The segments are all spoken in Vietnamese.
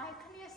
Hi, come here,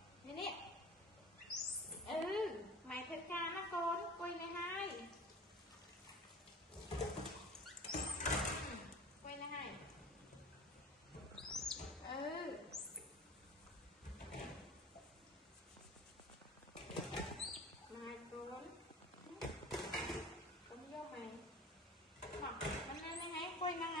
yung mga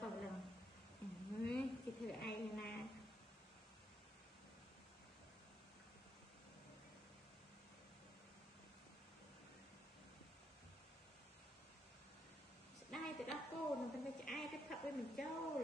ទៅឡើងគេធ្វើឯងណាស្ដាយទៅដល់កូននឹងទៅឆ្អែទៅផឹកវាមិនចូល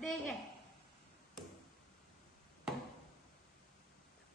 D đây kìa.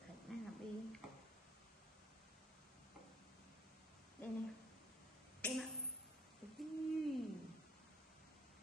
Thật đang làm đi Đây nè Đây mà.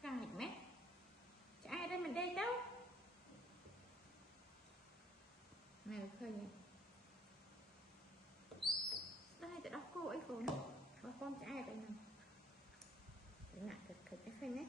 Càng hạnh mét Chả ai đây mình đây đâu. Này khơi nhỉ. Đây, tại đó cô ấy cô Bà con chả ai tại nào ngại cực cực cái khơi nhé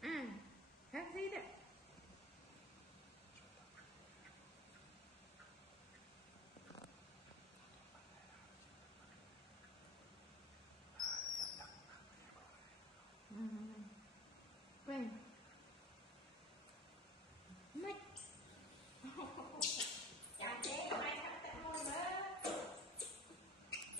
à.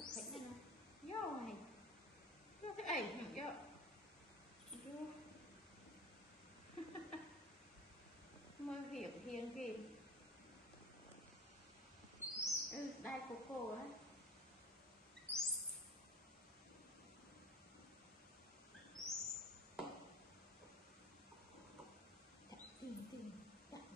thực hiện này nè yo này yo cái ẩy này yo yo mơ hiểu hiền kì ừ, đây của cô á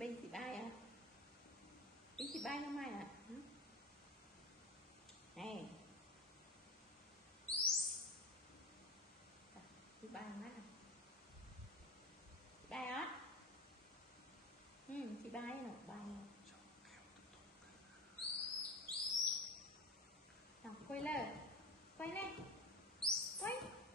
bên chị bay à?